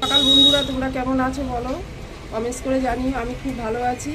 সকাল বন্ধুরা তোমরা কেমন আছো বলো? কমেন্টস করে জানিও আমি খুব ভালো আছি।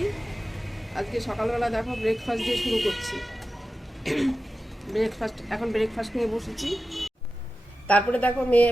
আজকে সকালবেলা দেখো ব্রেকফাস্ট দিয়ে শুরু করছি। ব্রেকফাস্ট এখন ব্রেকফাস্ট নিয়ে বসেছি। তারপরে দেখো মেয়ে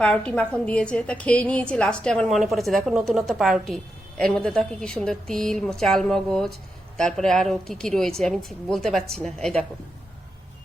পাউরুটি মাখন দিয়েছে তা খেয়ে নিয়েছি লাস্টে আমার মনে পড়েছে দেখো নতুনত্ব পাউরুটি। এর মধ্যে দেখো কি সুন্দর তিল চাল মগজ তারপরে আরও কি কি রয়েছে আমি ঠিক বলতে পারছি না এই দেখো।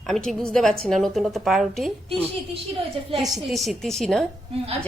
আমি ঠিক বুঝতে পারছি না নতুনত্ব পাউরুটি। তিসি তিসি রয়েছে তিসি তিসি তিসি না?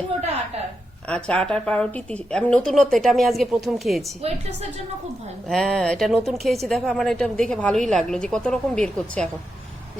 পুরোটা আটার। আচ্ছা আটার পাউরুটি আমি নতুনত্ব এটা আমি আজকে প্রথম খেয়েছি। ওয়েট লসের জন্য খুব ভালো হ্যাঁ এটা নতুন খেয়েছি দেখো আমার এটা দেখে ভালোই লাগল যে কত রকম বের করছে এখন।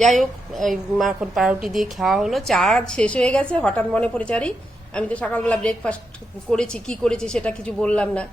যাই হোক এই মাখন পাউরুটি দিয়ে খাওয়া হলো চা শেষ হয়ে গেছে হঠাৎ মনে পড়ে চারি আমি তো সকালবেলা ব্রেকফাস্ট করেছি কি করেছি সেটা কিছু বললাম না।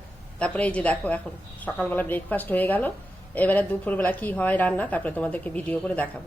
তারপরে এই যে দেখো এখন সকালবেলা ব্রেকফাস্ট হয়ে গেল এবারে দুপুরবেলা কি হয় রান্না তারপরে তোমাদেরকে ভিডিও করে দেখাবো।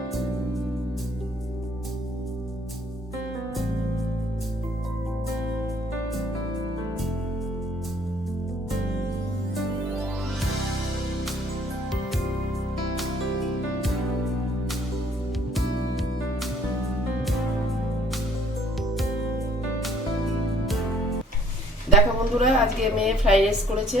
দেখো বন্ধুরা, আজকে মেয়ে ফ্রাইড রাইস করেছে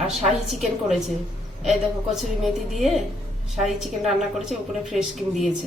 আর শাহি চিকেন করেছে। এই দেখো কচুরি মেথি দিয়ে শাহি চিকেন রান্না করেছে, উপরে ফ্রেশ ক্রিম দিয়েছে।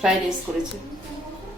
ফ্রাইড রাইস করেছে।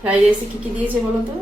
ফ্রাইড রাইসে কী কী দিয়েছে বলো তো?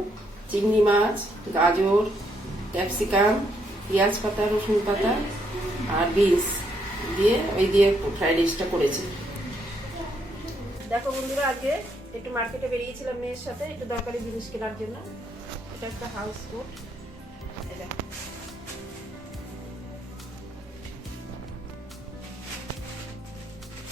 চিংড়ি মাছ, গাজর ক্যাপসিকাম পেঁয়াজ পাতা, রসুন পাতা আর বিনস দিয়ে ওই দিয়ে ফ্রাইড রাইসটা করেছে। দেখো বন্ধুরা, আজকে একটু মার্কেটে বেরিয়েছিলাম মেয়ের সাথে, একটু দরকারি জিনিস কেনার জন্য। এটা একটা হাউস কোট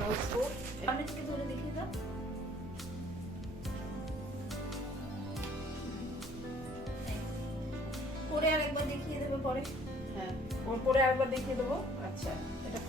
হাউস কোট সামনে থেকে ধরে দেখিয়ে দাও পরে আর একবার দেখিয়ে দেবে পরে। হ্যাঁ ওর পরে একবার দেখিয়ে দেবো। আচ্ছা এটা।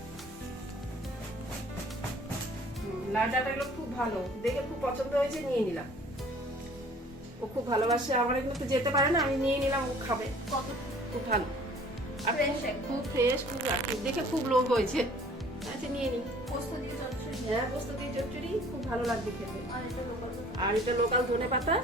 ডাটাগুলো খুব ভালো। দেখে খুব পছন্দ হয়েছে নিয়ে নিলাম। ও খুব ভালোবাসে আমার এগুলো তো যেতে পারে না আমি নিয়ে নিলাম ও খাবে। কত? খুব ভালো। আর খুব- ফ্রেশ খুব দেখে খুব লোভ হয়েছে। আচ্ছা নিয়ে নিই পোস্ত দিয়ে চচ্চড়ি? হ্যাঁ পোস্ত দিয়ে চচ্চড়ি খুব ভালো লাগবে খেতে। আর এটা লোকাল ধনে পাতা।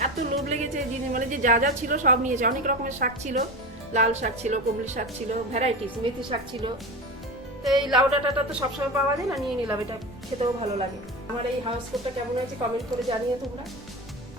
এত লোভ লেগেছে জিনিস মানে যে যা যা ছিল সব নিয়েছে। অনেক রকমের শাক ছিল। লাল শাক ছিল কমলি শাক ছিল ভ্যারাইটিস মেথি শাক ছিল। তো এই লাউ ডাঁটাটা তো সবসময় পাওয়া যায় না নিয়ে নিলাম। এটা খেতেও ভালো লাগে। আমার এই হাউস কোটটা কেমন হয়েছে কমেন্ট করে জানিয়ে তোমরা।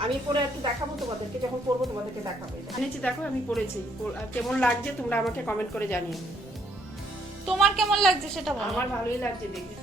আমি পরে একটু দেখাবো তোমাদেরকে যখন করব তোমাদেরকে দেখাবো জানিয়েছি দেখো আমি পড়েছি। পর- আর কেমন লাগছে তোমরা আমাকে কমেন্ট করে জানিও। তোমার কেমন লাগছে সেটা বলো। আমার ভালোই লাগছে দেখে।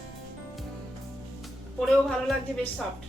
পরেও ভালো লাগছে বেশ সফট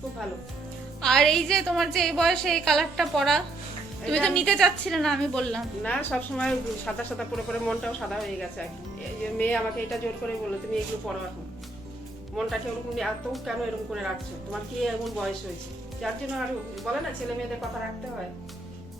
খুব ভালো। আর এই যে তোমার যে এই বয়সে এই কালারটা পরা তুমি তো নিতে চাচ্ছিলে না আমি বললাম। না সব সময় সাদা সাদা পরে পরে মনটাও সাদা হয়ে গেছে এখন। এই যে মেয়ে আমাকে এটা জোর করে বলল তুমি এগুলো পরো এখন। মনটাকে ওরকম এত কেন এরকম করে রাখছো? তোমার কি এমন বয়স হয়েছে? যার জন্য আর বলে না ছেলে মেয়েদের কথা রাখতে হয়।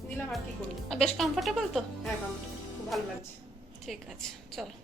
দিলাম আর কি করব। বেশ কমফোর্টেবল তো? হ্যাঁ কমফোর্টেবল খুব ভালো লাগছে। ঠিক আছে চলো।